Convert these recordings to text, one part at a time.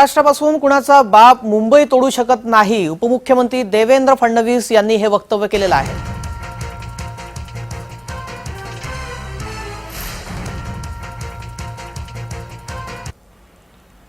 महाराष्ट्रापासून कुणाचा बाप मुंबई तोडू शकत नाही उपमुख्यमंत्री देवेंद्र फडणवीस यांनी हे वक्तव्य केलेलं आहे.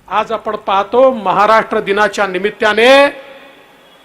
आज आपण पाहतो महाराष्ट्र दिनाच्या निमित्ताने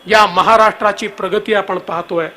या महाराष्ट्राची प्रगती आपण पाहतोय.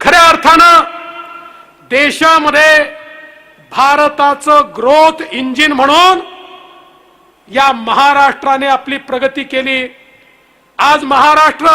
खऱ्या अर्थानं देशामध्ये भारताचं ग्रोथ इंजिन म्हणून या महाराष्ट्राने आपली प्रगती केली. आज महाराष्ट्र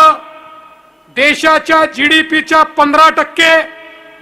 देशाच्या जीडीपीच्या पंधरा टक्के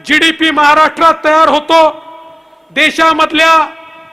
जीडीपी महाराष्ट्रात तयार होतो. देशामधल्या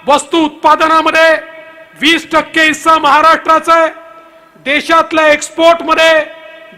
वस्तू उत्पादनामध्ये वीस टक्के हिस्सा महाराष्ट्राचा आहे. देशातल्या एक्सपोर्टमध्ये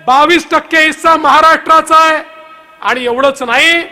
बावीस टक्के हिस्सा महाराष्ट्राचा आहे. आणि एवढंच नाही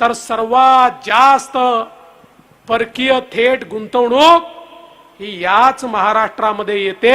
तर सर्वात जास्त परकीय थेट गुंतवणूक ही याच महाराष्ट्रामध्ये येते.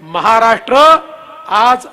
महाराष्ट्र आज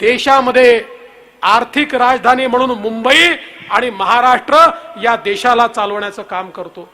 देशामध्ये आर्थिक राजधानी म्हणून मुंबई आणि महाराष्ट्र या देशाला चालवण्याचं काम करतो.